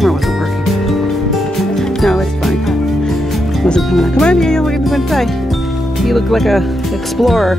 camera wasn't working. No, it's fine. It wasn't coming on. Come on, Daniel, we're gonna go inside. You look like a explorer.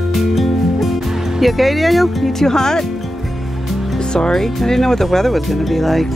You okay, Daniel? You too hot? Sorry, I didn't know what the weather was gonna be like.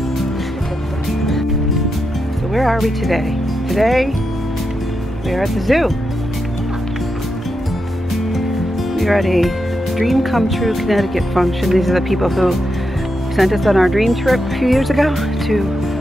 So where are we today? Today, we are at the zoo. We are at a Dream Come True Connecticut function. These are the people who sent us on our dream trip a few years ago to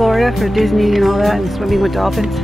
Florida for Disney and all that and swimming with dolphins.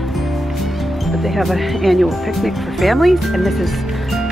But they have an annual picnic for families and this is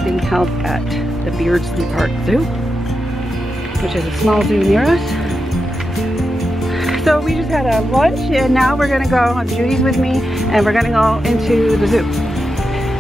being held at the Beardsley Park Zoo, which is a small zoo near us. So we just had a lunch and now we're gonna go, Judy's with me, and we're gonna go into the zoo.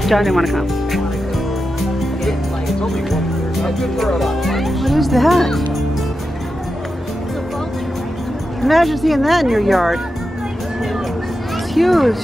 John didn't wanna come. What is that? Imagine seeing that in your yard. It's huge.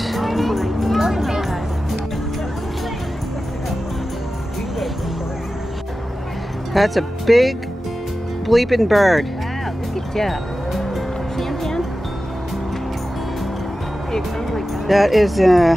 That's a big bleeping bird. Wow, look at that. Champion? Oh. That is uh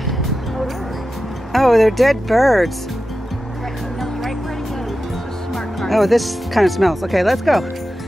Oh, they're dead birds. Right, no, right where to go. This is smart car. Oh, this kind of smells. Okay, let's go.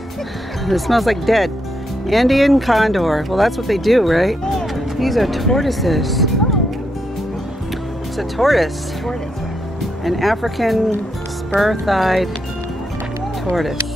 It smells like dead. Andean condor. Well, that's what they do, right? These are tortoises. It's a tortoise. Tortoise. An African spur-thighed tortoise.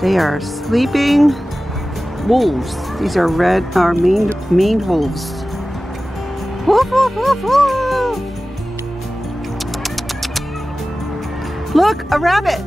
They are sleeping wolves. These are red, are maned, maned wolves. Woof, woof, woof, woof. Look, a rabbit.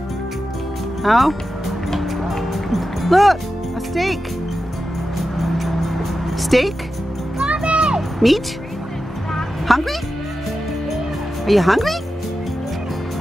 Oh. Look, a steak. Steak? Meat? Hungry? Are you hungry?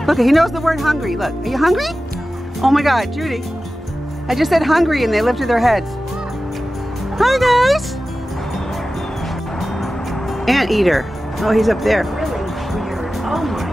Look, he knows the word hungry. Look, are you hungry? Oh my God, Judy. I just said hungry and they lifted their heads. Hi guys. Anteater. Oh, he's up there. Really weird. Oh my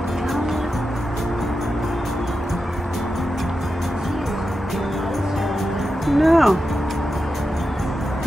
god. No.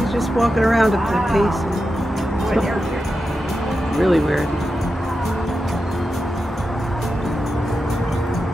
He's just walking around at the pace. Really weird.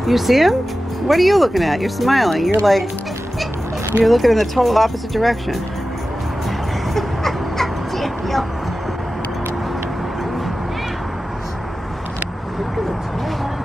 You see him? What are you looking at? You're smiling. You're like, you're looking in the total opposite direction. Daniel. Look at the tail on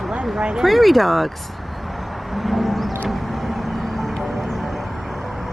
him. Blend right in. Prairie dogs.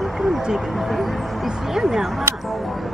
Look at digging. You see him now, huh?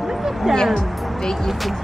Look at them. They, you can,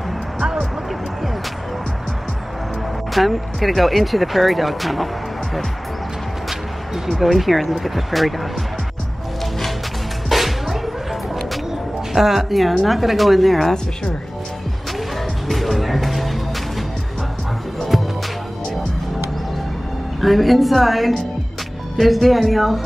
Oh, look at the kids. I'm gonna go into the prairie dog tunnel. You can go in here and look at the prairie dogs. Uh, yeah, I'm not gonna go in there, that's for sure. I'm inside. There's Daniel.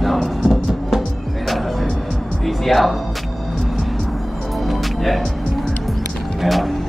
No? Do you see out? Yeah. Yeah.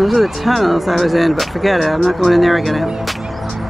Those are the tunnels I was in, but forget it. I'm not going in there again.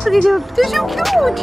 Look at you. They're so cute.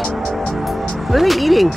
What are they eating?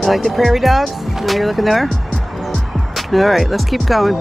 You like the prairie dogs? Now you're looking there? All right, let's keep going.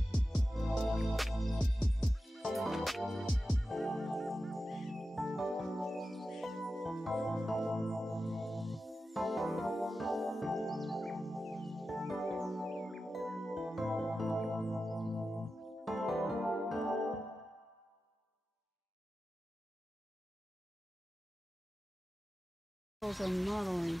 Turtles are modeling,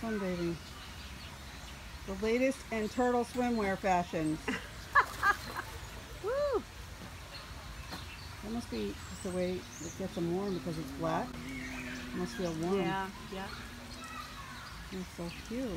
sunbathing. The latest in turtle swimwear fashions. Woo! That must be just the way it gets them warm because it's black. It must feel warm. Yeah, yeah, It's so cute.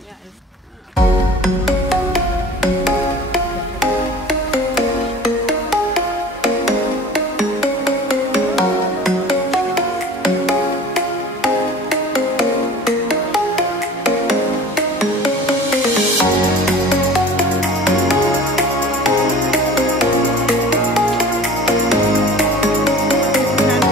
yeah.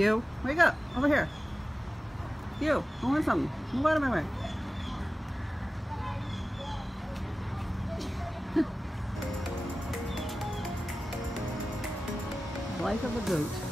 You. Wake up. Over here. You. I want something. Move out of my way. Life of a goat.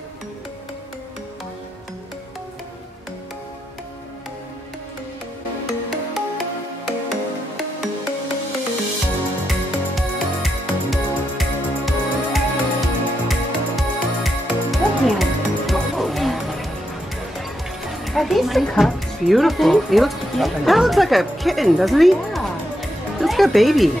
These the cups? Beautiful. He looks, that looks like a kitten, doesn't he? Yeah. Looks like a baby. Look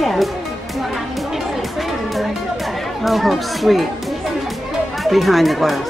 at. Oh, how sweet. Behind the glass.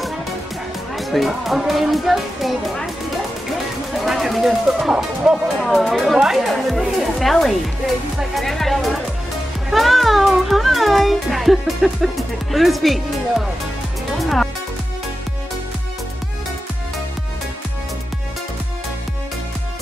Sweet. Okay, we don't say that. Belly. Oh, hi. Look at his feet.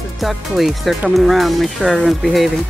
The duck police, they're coming around make sure everyone's behaving.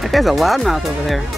That guy's a loudmouth over there.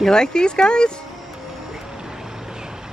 You like these guys?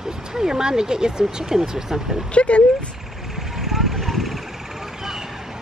Just tell your mom to get you some chickens or something. Chickens.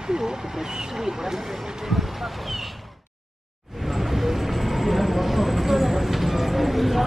Oh, look at this sweet one.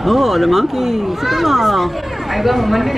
Oh, the monkeys. Look at them all.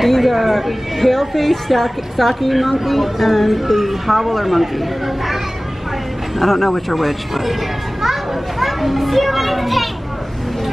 These are pale-faced Saki monkey and the howler monkey. I don't know which are which, but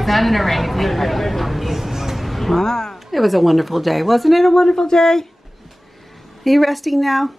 Not an orangutan. wow. It was a wonderful day. Wasn't it a wonderful day? Are you resting now?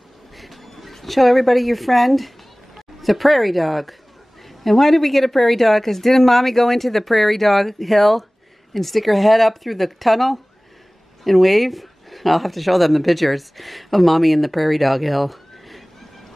Show everybody your friend. It's a prairie dog. And why did we get a prairie dog? Because didn't mommy go into the prairie dog hill and stick her head up through the tunnel and wave? I'll have to show them the pictures of mommy in the prairie dog hill.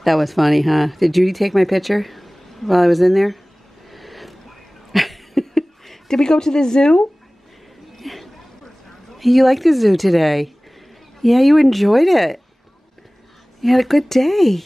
That was funny, huh? Did Judy take my picture while I was in there? Did we go to the zoo? You like the zoo today? Yeah, you enjoyed it. You had a good day.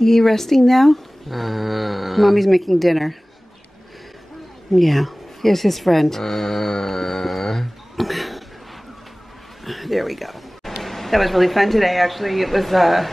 Are you resting now? Mommy's making dinner. Yeah. Here's his friend. There we go. That was really fun today, actually. It was uh,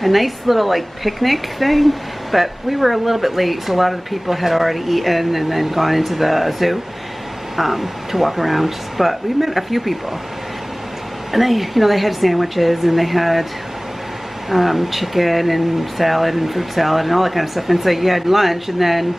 a nice little like picnic thing, but we were a little bit late, so a lot of the people had already eaten and then gone into the zoo um, to walk around. But we met a few people, and they, you know, they had sandwiches and they had um, chicken and salad and fruit salad and all that kind of stuff. And so you had lunch and then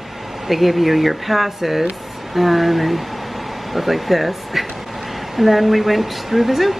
they gave you your passes and it looked like this. And then we went through the zoo.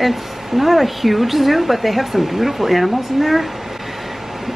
It's not a huge zoo, but they have some beautiful animals in there.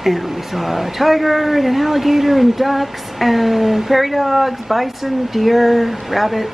And we saw a tiger and an alligator and ducks and prairie dogs, bison, deer, rabbits,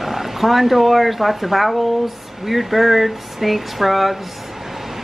uh, condors, lots of owls, weird birds, snakes, frogs,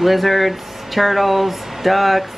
lizards, turtles, ducks,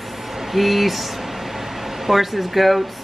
geese, horses, goats.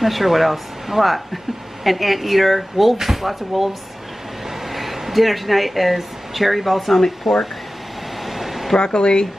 Not sure what else. A lot. An anteater, wolves, lots of wolves. Dinner tonight is cherry balsamic pork, broccoli,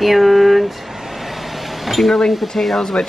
and fingerling potatoes, which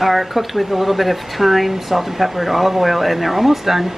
are cooked with a little bit of thyme, salt and pepper, and olive oil, and they're almost done.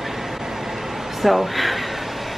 So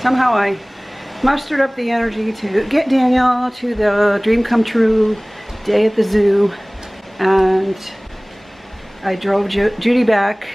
somehow I mustered up the energy to get Daniel to the dream come true day at the zoo and I drove Ju Judy back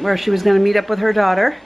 where she was going to meet up with her daughter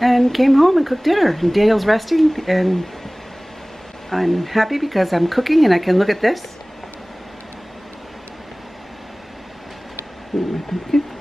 and came home and cooked dinner. And Daniel's resting and I'm happy because I'm cooking and I can look at this.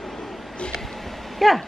Yeah.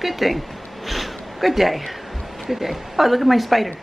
Good thing. Good day. Good day. Oh, look at my spider.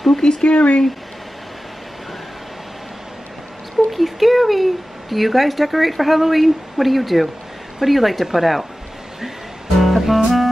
Spooky scary. Spooky scary. Do you guys decorate for Halloween? What do you do? What do you like to put out? Okay.